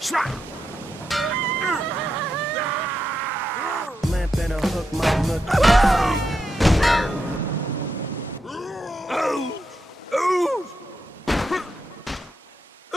Shra! Lamp and a hook, my look.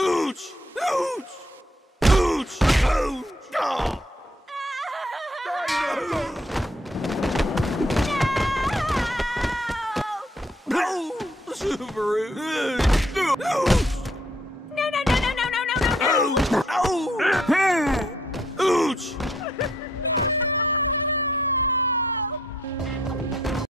Ouch! Ouch!